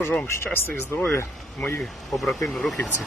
Бажаю вам щастя і здоров'я, мої побратими рухівці.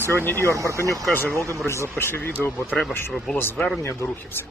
Сьогодні Ігор Мартинюк каже, Володимир, запиши відео, бо треба, щоб було звернення до рухівців.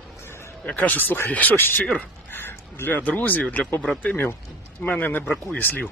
Я кажу, слухай, якщо щиро, для друзів, для побратимів, в мене не бракує слів.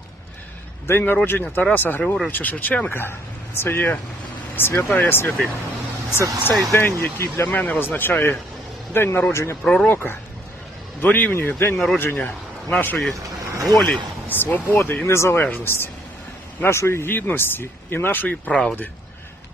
День народження Тараса Григоровича Шевченка це є святая святих. Це цей день, який для мене означає день народження пророка, дорівнює день народження нашої волі, свободи і незалежності, нашої гідності і нашої правди.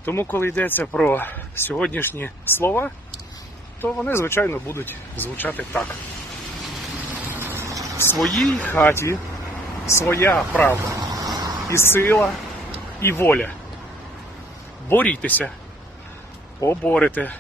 Тому, коли йдеться про сьогоднішні слова, то вони, звичайно, будуть звучати так. В своїй хаті своя правда, і сила, і воля. Борітеся, поборете.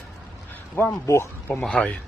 Вам Бог помагає.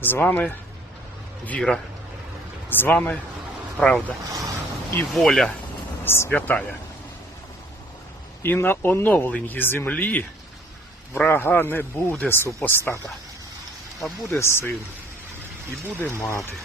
З вами віра, з вами правда і воля святая. І на оновленій землі врага не буде супостата, а буде син, і буде мати,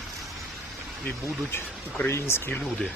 і будуть українські люди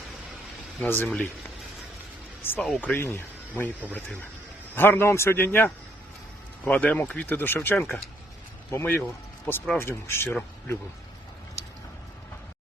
на землі. Слава Україні, мої побратими! Гарного вам сьогодні дня! Кладемо квіти до Шевченка, бо ми його по-справжньому щиро любимо.